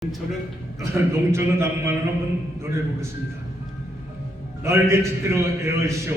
저는 농촌의 낭만을 한번 노래해 보겠습니다. 날개짓대로 에어쇼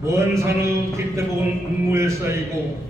먼 산의 깃대복은 운무에 쌓이고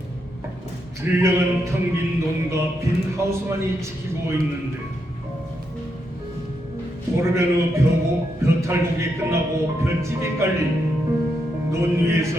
들녘은 텅빈 논과 빈 하우스만이 지키고 있는데 보르베르 벼고 벼탈곡이 끝나고 벼집이 깔린 논 위에서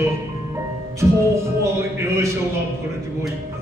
초호화 에어쇼가 벌어지고 있다.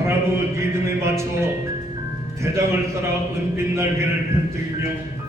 바람의 리듬에 대장을 따라 은빛 날개를 펼뜨기며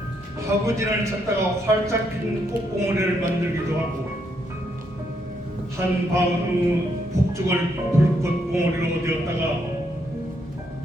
하구진을 찾다가 활짝 핀 꽃봉오리를 만들기도 하고 한 방의 폭죽을 불꽃 봉오리로 되었다가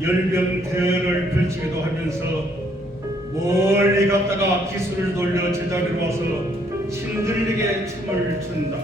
열병 대회를 펼치기도 하면서 멀리 갔다가 기술을 돌려 제자리로 와서 힘들리게 춤을 춘다.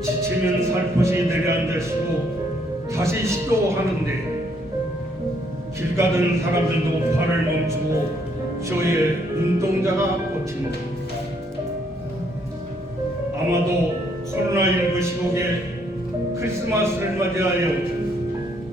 지치면 살포시 내려앉아 쉬고 다시 시도하는데 길 가던 사람들도 팔을 멈추고 쇼에 눈동자가 꽂힌다. 아마도 코로나19 시국에 크리스마스를 맞이하여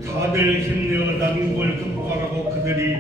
다들 힘내어 난국을 극복하라고 그들이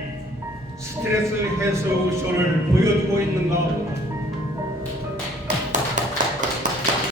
스트레스 해소 쇼를 보여주고 있는가 보다.